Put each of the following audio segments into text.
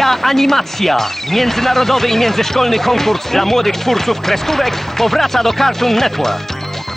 Akcja Animacja! Międzynarodowy i międzyszkolny konkurs dla młodych twórców kreskówek powraca do Cartoon Network.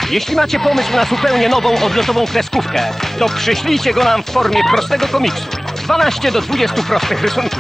Jeśli macie pomysł na zupełnie nową, odlotową kreskówkę, to przyślijcie go nam w formie prostego komiksu. 12 do 20 prostych rysunków.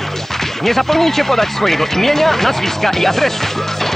Nie zapomnijcie podać swojego imienia, nazwiska i adresu.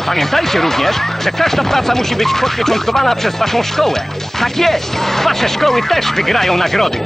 Pamiętajcie również, że każda praca musi być podpieczętowana przez waszą szkołę. Tak jest! Wasze szkoły też wygrają nagrody.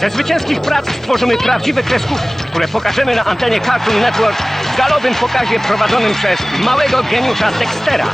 Ze zwycięskich prac stworzymy prawdziwe kreskówki, które pokażemy na antenie Cartoon Network w galowym pokazie prowadzonym przez małego geniusza Dextera.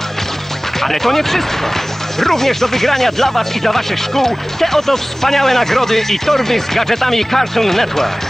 Ale to nie wszystko. Również do wygrania dla Was i dla Waszych szkół te oto wspaniałe nagrody i torby z gadżetami Cartoon Network.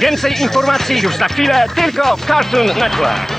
Więcej informacji już za chwilę tylko w Cartoon Network.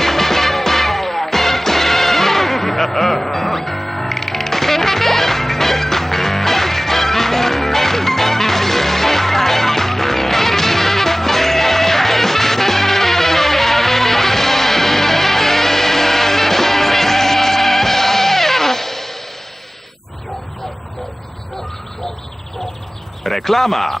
Reklama!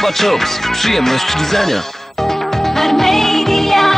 Chupa Chups. Przyjemność lizania. Armedia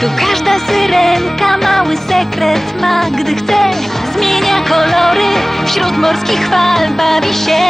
Tu każda syrenka mały sekret ma Gdy chce, zmienia kolory Wśród morskich fal bawi się.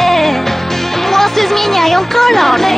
Włosy zmieniają kolory.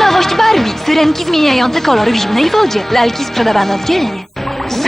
Nowość Barbie. Syrenki zmieniające kolory w zimnej wodzie. Lalki sprzedawane oddzielnie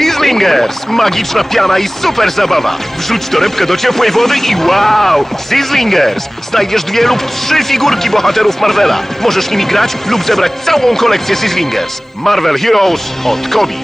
Sizzlingers! Magiczna piana i super zabawa! Wrzuć torebkę do ciepłej wody i wow! Sizzlingers! Znajdziesz dwie lub trzy figurki bohaterów Marvela. Możesz nimi grać lub zebrać całą kolekcję Sizzlingers. Marvel Heroes od Kobi.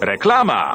Reklama!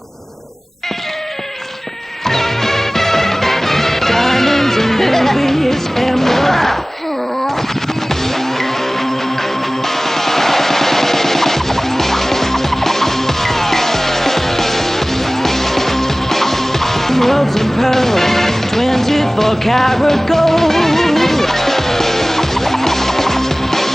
Pearls, 24 karat gold.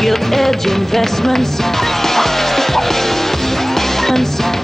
Gilt edge investments.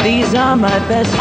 These are my best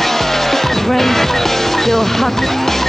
friends. Still hot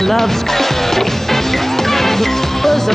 loves was a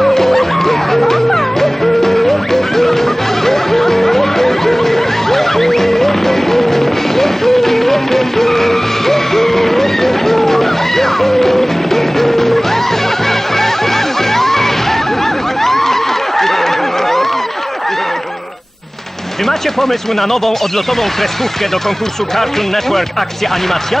Czy macie pomysł na nową, odlotową kreskówkę do konkursu Cartoon Network Akcja Animacja?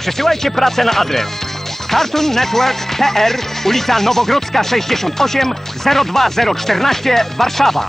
Przesyłajcie pracę na adres Cartoon Network PR, ulica Nowogrodzka 68 02014 Warszawa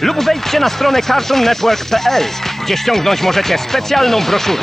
lub wejdźcie na stronę cartoonnetwork.pl, gdzie ściągnąć możecie specjalną broszurę.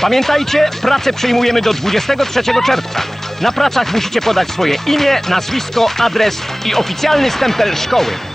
Pamiętajcie, pracę przyjmujemy do 23 czerwca. Na pracach musicie podać swoje imię, nazwisko, adres i oficjalny stempel szkoły.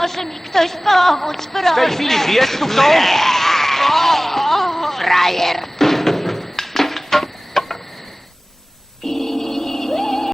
Może mi ktoś pomóc, proszę. Jest tu kto? Frajer